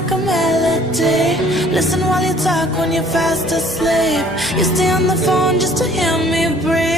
like a melody. Listen while you talk when you're fast asleep. You stay on the phone just to hear me breathe.